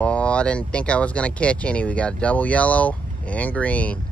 Oh, I didn't think I was gonna catch any. We got double yellow and green.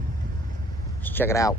Let's check it out.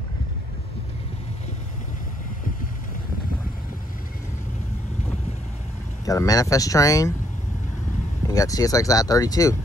Got a manifest train. And you got CSX I-32.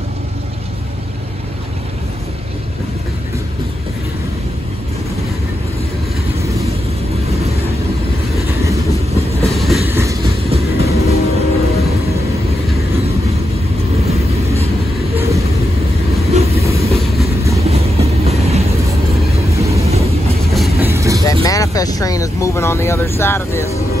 Train is moving on the other side of this.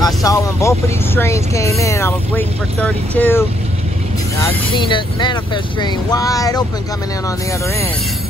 I saw when both of these trains came in, I was waiting for 32. I've seen the manifest train wide open coming in on the other end.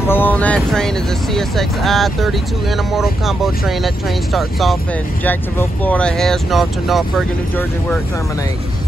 Number on that train is a CSX I-32 intermodal combo train. That train starts off in Jacksonville, Florida, heads north to North Bergen, New Jersey, where it terminates.